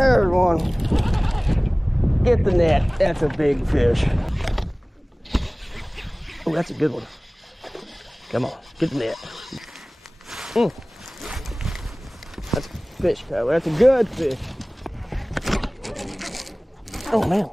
There's one. Get the net. That's a big fish. Oh, that's a good one. Come on, get the net. Mm. That's a fish, Kyler. That's a good fish. Oh, man.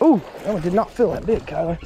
Oh, that one did not feel that big, Kyler.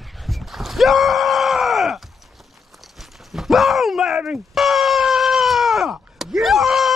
Yeah! Boom, baby! Yeah!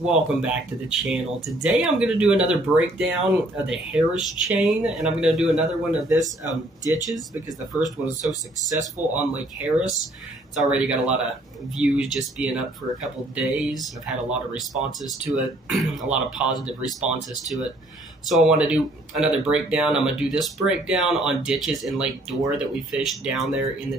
Welcome back to the channel. Today I'm going to do another breakdown of the Harris chain and I'm going to do another one of this um, ditches because the first one was so successful on Lake Harris. It's already got a lot of views just being up for a couple days. I've had a lot of responses to it, a lot of positive responses to it. So I want to do another breakdown. I'm going to do this breakdown on ditches in Lake Dora that we fished down there in the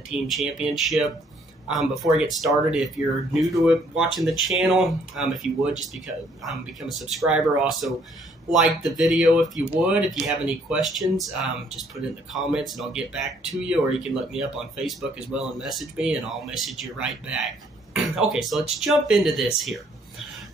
team championship. Um, before I get started, if you're new to it, watching the channel, um, if you would, just because, um, become a subscriber. Also, like the video if you would. If you have any questions, um, just put it in the comments and I'll get back to you. Or you can look me up on Facebook as well and message me, and I'll message you right back. okay, so let's jump into this here.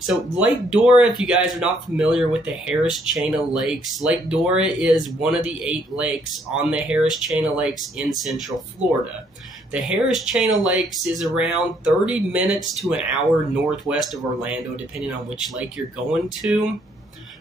So Lake Dora, if you guys are not familiar with the Harris Chain of Lakes, Lake Dora is one of the eight lakes on the Harris Chain of Lakes in Central Florida. The Harris Chain of Lakes is around 30 minutes to an hour northwest of Orlando, depending on which lake you're going to.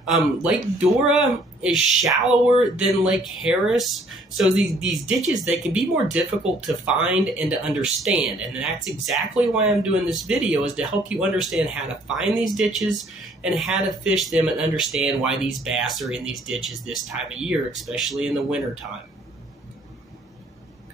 Um, lake Dora is shallower than Lake Harris, so these, these ditches, they can be more difficult to find and to understand, and that's exactly why I'm doing this video, is to help you understand how to find these ditches and how to fish them and understand why these bass are in these ditches this time of year, especially in the wintertime.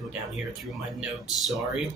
Go down here through my notes, sorry.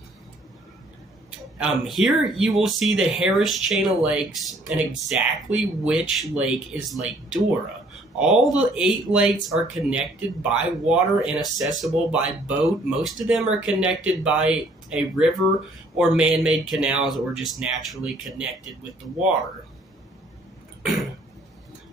Um, here you will see the Harris Chain of Lakes and exactly which lake is Lake Dora. All the eight lakes are connected by water and accessible by boat. Most of them are connected by a river or man-made canals or just naturally connected with the water.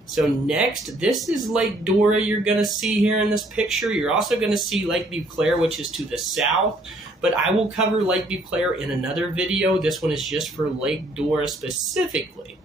So next, this is Lake Dora you're going to see here in this picture. You're also going to see Lake Beauclair, which is to the south but I will cover Lake Beauclair in another video. This one is just for Lake Dora specifically.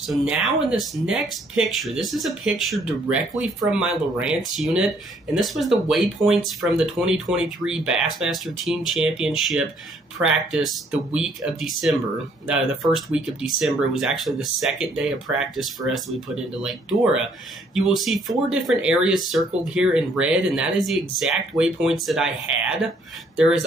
So now in this next picture, this is a picture directly from my Lowrance unit, and this was the waypoints from the 2023 Bassmaster Team Championship practice the week of December. Uh, the first week of December was actually the second day of practice for us that we put into Lake Dora. You will see four different areas circled here in red, and that is the exact waypoints that I had. There is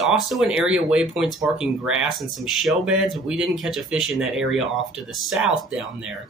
also an area waypoints marking grass and some shell beds, but we didn't catch a fish in that area off to the south down there.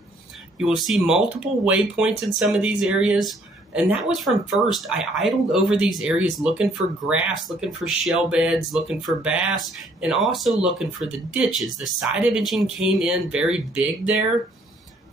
You will see multiple waypoints in some of these areas. And that was from first. I idled over these areas looking for grass, looking for shell beds, looking for bass, and also looking for the ditches. The side imaging came in very big there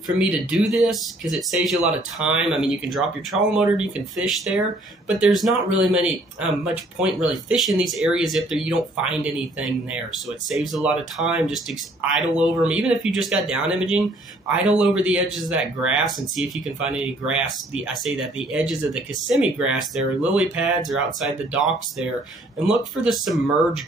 for me to do this because it saves you a lot of time. I mean, you can drop your trolling motor, you can fish there, but there's not really many um, much point really fishing these areas if there, you don't find anything there. So it saves a lot of time just to idle over them. Even if you just got down imaging, idle over the edges of that grass and see if you can find any grass. The I say that the edges of the Kissimmee grass there, are lily pads are outside the docks there, and look for the submerged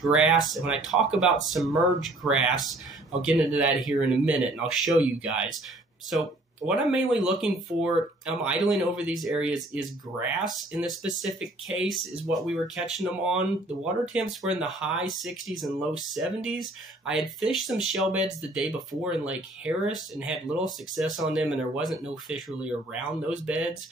grass. And when I talk about submerged grass, I'll get into that here in a minute, and I'll show you guys. So what I'm mainly looking for, I'm idling over these areas, is grass. In this specific case, is what we were catching them on. The water temps were in the high 60s and low 70s. I had fished some shell beds the day before in Lake Harris and had little success on them, and there wasn't no fish really around those beds.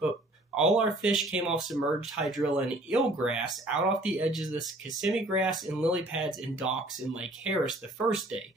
But all our fish came off submerged hydrilla and eelgrass out off the edges of this Kissimmee grass and lily pads and docks in Lake Harris the first day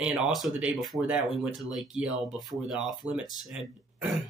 and also the day before that, we went to Lake Yale before the off limits had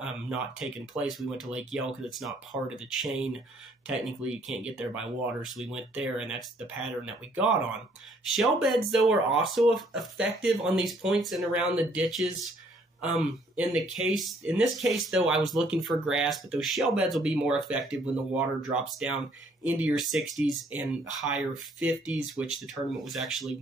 um, not taken place. We went to Lake Yale because it's not part of the chain. Technically, you can't get there by water, so we went there, and that's the pattern that we got on. Shell beds, though, are also effective on these points and around the ditches. Um, in the case, in this case, though, I was looking for grass, but those shell beds will be more effective when the water drops down into your 60s and higher 50s, which the tournament was actually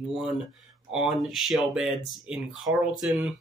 won on shell beds in Carlton.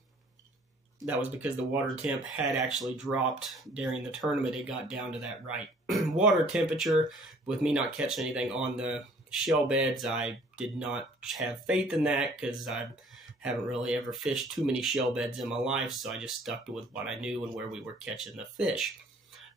That was because the water temp had actually dropped during the tournament. It got down to that right water temperature with me not catching anything on the shell beds, I did not have faith in that because I haven't really ever fished too many shell beds in my life, so I just stuck with what I knew and where we were catching the fish.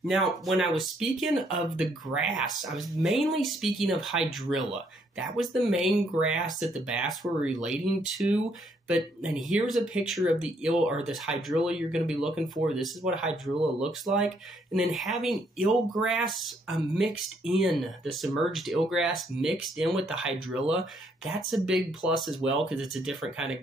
Now, when I was speaking of the grass, I was mainly speaking of hydrilla. That was the main grass that the bass were relating to. But and here's a picture of the eel or this hydrilla you're going to be looking for. This is what a hydrilla looks like. And then having eelgrass uh, mixed in, the submerged eelgrass mixed in with the hydrilla, that's a big plus as well because it's a different kind of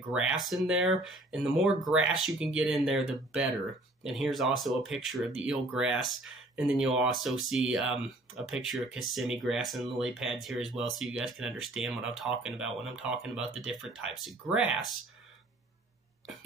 grass in there. And the more grass you can get in there, the better. And here's also a picture of the eel grass. And then you'll also see um, a picture of Kissimmee grass and lily pads here as well, so you guys can understand what I'm talking about when I'm talking about the different types of grass.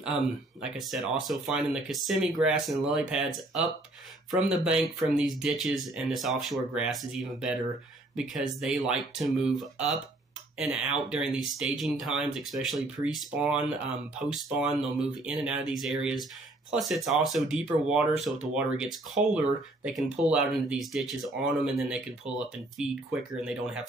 Um, like I said, also finding the Kissimmee grass and lily pads up from the bank from these ditches and this offshore grass is even better because they like to move up and out during these staging times, especially pre-spawn, um, post-spawn. They'll move in and out of these areas Plus, it's also deeper water, so if the water gets colder, they can pull out into these ditches on them, and then they can pull up and feed quicker, and they don't have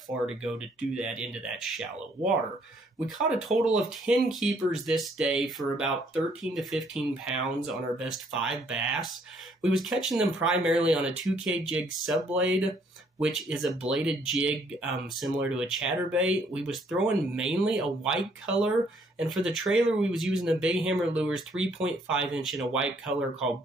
far to go to do that into that shallow water. We caught a total of 10 keepers this day for about 13 to 15 pounds on our best five bass. We was catching them primarily on a 2K jig subblade, which is a bladed jig um, similar to a chatterbait. We was throwing mainly a white color, and for the trailer, we was using a Big Hammer Lures 3.5 inch in a white color called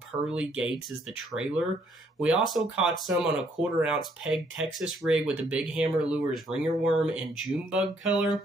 Pearly Gates as the trailer. We also caught some on a quarter ounce peg Texas rig with a Big Hammer Lures ringer worm and June bug color.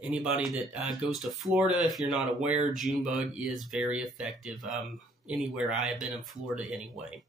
Anybody that uh, goes to Florida, if you're not aware, June bug is very effective um, anywhere I have been in Florida anyway.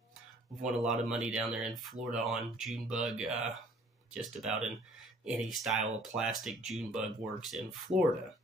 We've won a lot of money down there in Florida on June bug, uh, just about in any style of plastic June bug works in Florida.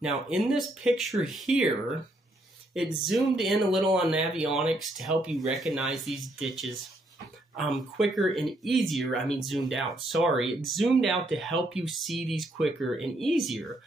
Now, in this picture here, it zoomed in a little on Navionics to help you recognize these ditches um, quicker and easier. I mean, zoomed out, sorry. It zoomed out to help you see these quicker and easier.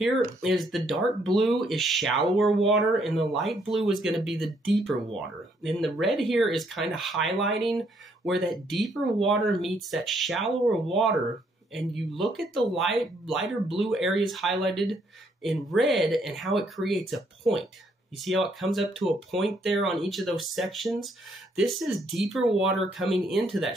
Here is the dark blue is shallower water and the light blue is going to be the deeper water. And the red here is kind of highlighting where that deeper water meets that shallower water. And you look at the light, lighter blue areas highlighted in red and how it creates a point. You see how it comes up to a point there on each of those sections? This is deeper water coming into that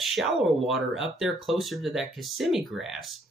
shallower water up there closer to that Kissimmee grass.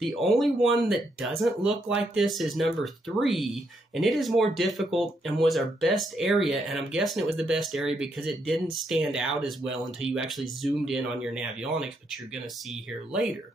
The only one that doesn't look like this is number three, and it is more difficult and was our best area. And I'm guessing it was the best area because it didn't stand out as well until you actually zoomed in on your Navionics, which you're going to see here later.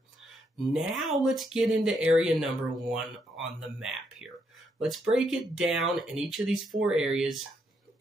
Now let's get into area number one on the map here. Let's break it down in each of these four areas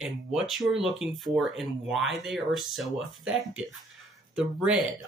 and what you're looking for and why they are so effective. The red,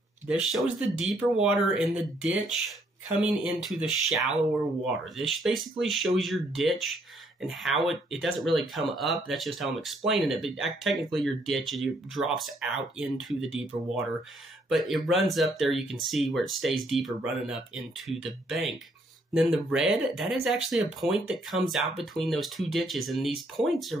this shows the deeper water in the ditch coming into the shallower water. This basically shows your ditch and how it, it doesn't really come up. That's just how I'm explaining it. But technically your ditch it drops out into the deeper water. But it runs up there. You can see where it stays deeper running up into the bank. then the red, that is actually a point that comes out between those two ditches. And these points are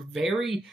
very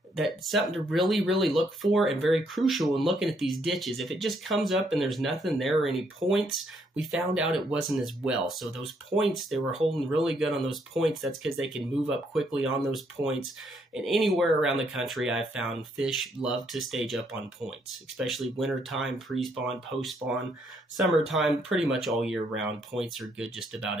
that's something to really, really look for and very crucial when looking at these ditches. If it just comes up and there's nothing there or any points, we found out it wasn't as well. So those points, they were holding really good on those points. That's because they can move up quickly on those points. And anywhere around the country, I've found fish love to stage up on points, especially wintertime, pre-spawn, post-spawn, summertime, pretty much all year round. Points are good just about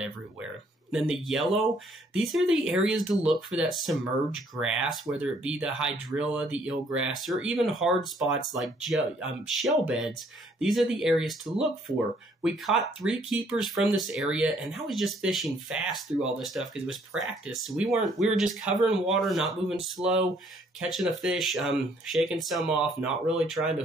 everywhere. Then the yellow, these are the areas to look for that submerged grass, whether it be the hydrilla, the eelgrass, or even hard spots like um, shell beds. These are the areas to look for. We caught three keepers from this area, and that was just fishing fast through all this stuff because it was practice. We weren't, we were just covering water, not moving slow, catching a fish, um, shaking some off, not really trying to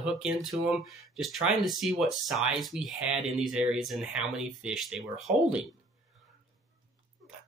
hook into them, just trying to see what size we had in these areas and how many fish they were holding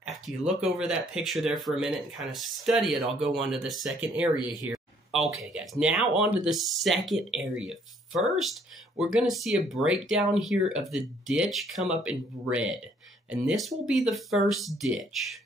after you look over that picture there for a minute and kind of study it, I'll go on to the second area here. Okay, guys, now on to the second area. First, we're going to see a breakdown here of the ditch come up in red. And this will be the first ditch.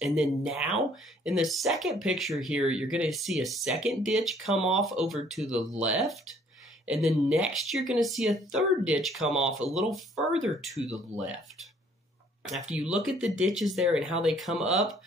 And then now, in the second picture here, you're going to see a second ditch come off over to the left. And then next, you're going to see a third ditch come off a little further to the left. After you look at the ditches there and how they come up,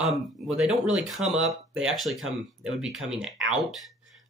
um, well, they don't really come up. They actually come, they would be coming out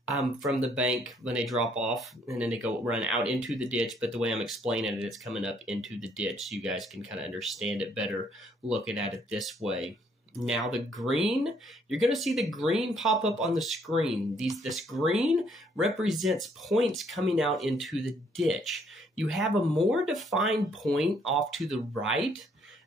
um, from the bank when they drop off and then they go run out into the ditch. But the way I'm explaining it, it's coming up into the ditch so you guys can kind of understand it better looking at it this way. Now the green, you're going to see the green pop up on the screen. These, this green represents points coming out into the ditch. You have a more defined point off to the right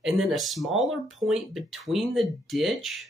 and then a smaller point between the ditch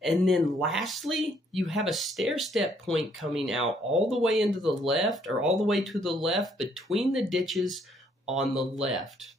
and then lastly, you have a stair step point coming out all the way into the left or all the way to the left between the ditches on the left.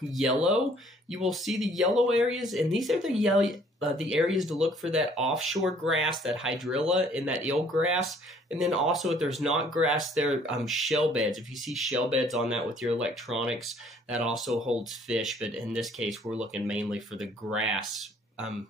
Yellow, you will see the yellow areas, and these are the yellow, uh, the areas to look for that offshore grass, that hydrilla and that eel grass. And then also, if there's not grass there, um, shell beds. If you see shell beds on that with your electronics, that also holds fish. But in this case, we're looking mainly for the grass um,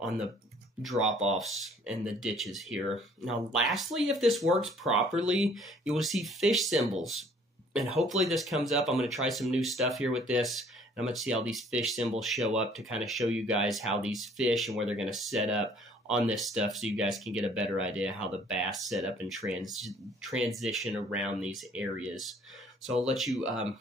on the drop offs and the ditches here. Now, lastly, if this works properly, you will see fish symbols. And hopefully this comes up. I'm going to try some new stuff here with this. I'm going to see all these fish symbols show up to kind of show you guys how these fish and where they're going to set up on this stuff so you guys can get a better idea how the bass set up and trans transition around these areas. So I'll let you um,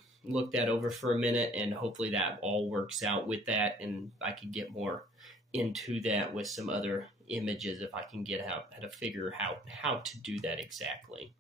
look that over for a minute and hopefully that all works out with that and I can get more into that with some other images if I can get out how to figure out how to do that exactly.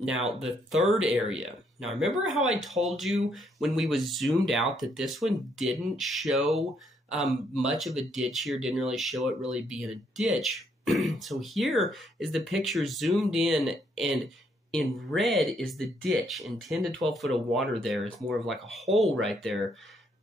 Now, the third area. Now, remember how I told you when we was zoomed out that this one didn't show um, much of a ditch here, didn't really show it really being a ditch. so here is the picture zoomed in and in red is the ditch and 10 to 12 foot of water there is more of like a hole right there.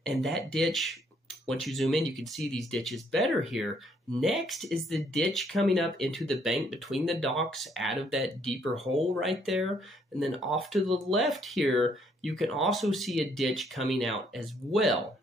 And that ditch once you zoom in, you can see these ditches better here. Next is the ditch coming up into the bank between the docks out of that deeper hole right there. And then off to the left here, you can also see a ditch coming out as well.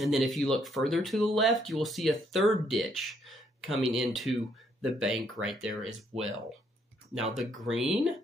And then if you look further to the left, you will see a third ditch coming into the bank right there as well. Now the green,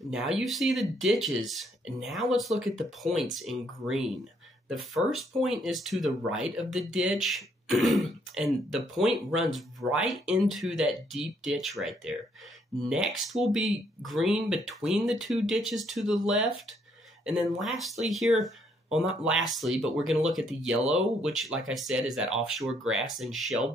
now you see the ditches, and now let's look at the points in green. The first point is to the right of the ditch, and the point runs right into that deep ditch right there. Next will be green between the two ditches to the left. And then lastly here, well, not lastly, but we're going to look at the yellow, which, like I said, is that offshore grass and shell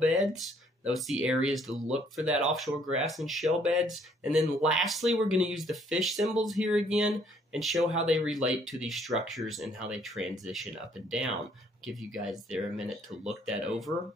beds. Those the areas to look for that offshore grass and shell beds. And then lastly, we're going to use the fish symbols here again and show how they relate to these structures and how they transition up and down. Give you guys there a minute to look that over.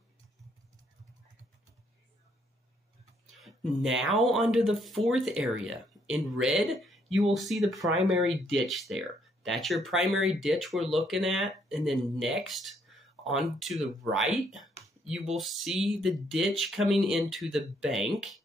Now onto the fourth area. In red, you will see the primary ditch there. That's your primary ditch we're looking at. And then next, on to the right, you will see the ditch coming into the bank.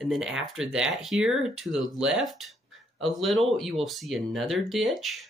And then after that here, to the left, a little, you will see another ditch.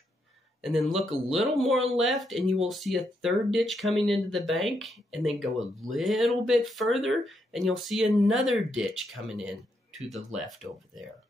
And then look a little more left and you will see a third ditch coming into the bank. And then go a little bit further and you'll see another ditch coming in to the left over there.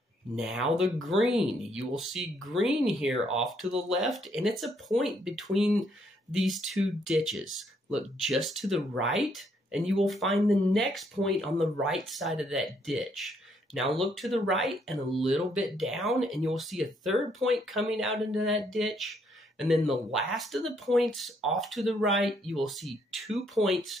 Now the green. You will see green here off to the left and it's a point between these two ditches. Look just to the right and you will find the next point on the right side of that ditch. Now look to the right and a little bit down and you'll see a third point coming out into that ditch. And then the last of the points off to the right, you will see two points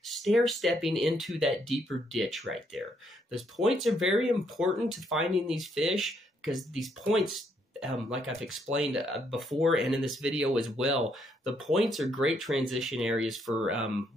stair stepping into that deeper ditch right there. Those points are very important to finding these fish because these points, um, like I've explained uh, before and in this video as well, the points are great transition areas for um,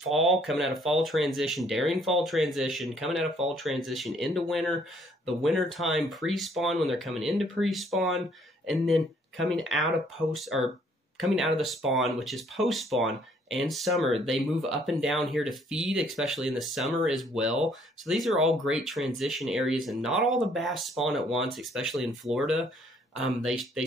fall, coming out of fall transition, during fall transition, coming out of fall transition into winter, the winter time pre-spawn when they're coming into pre-spawn, and then coming out of post or coming out of the spawn, which is post-spawn and summer. They move up and down here to feed, especially in the summer as well. So these are all great transition areas, and not all the bass spawn at once, especially in Florida. Um, they they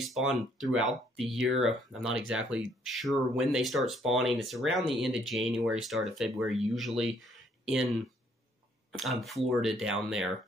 spawn throughout the year. I'm not exactly sure when they start spawning. It's around the end of January, start of February, usually in um, Florida down there.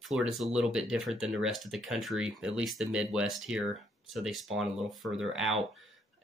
Florida's a little bit different than the rest of the country, at least the Midwest here. So they spawn a little further out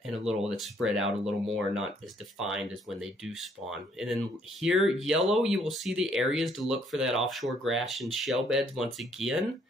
and a little that's spread out a little more, not as defined as when they do spawn. And then here, yellow, you will see the areas to look for that offshore grass and shell beds once again.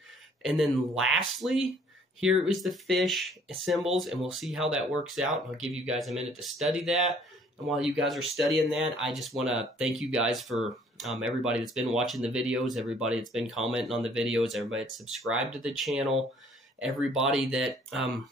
And then lastly, here is the fish symbols, and we'll see how that works out. I'll give you guys a minute to study that. And while you guys are studying that, I just want to thank you guys for um, everybody that's been watching the videos, everybody that's been commenting on the videos, everybody that's subscribed to the channel, everybody that um,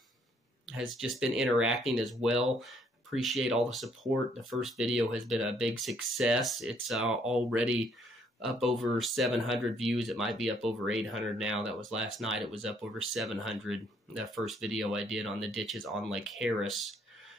has just been interacting as well. Appreciate all the support. The first video has been a big success. It's uh, already up over 700 views. It might be up over 800 now. That was last night. It was up over 700. That first video I did on the ditches on Lake Harris.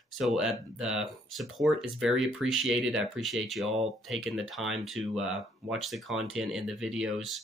So uh, the support is very appreciated. I appreciate you all taking the time to uh, watch the content and the videos.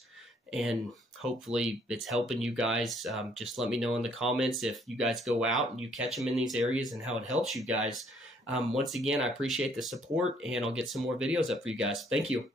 And hopefully it's helping you guys. Um, just let me know in the comments if you guys go out and you catch them in these areas and how it helps you guys. Um, once again, I appreciate the support and I'll get some more videos up for you guys. Thank you.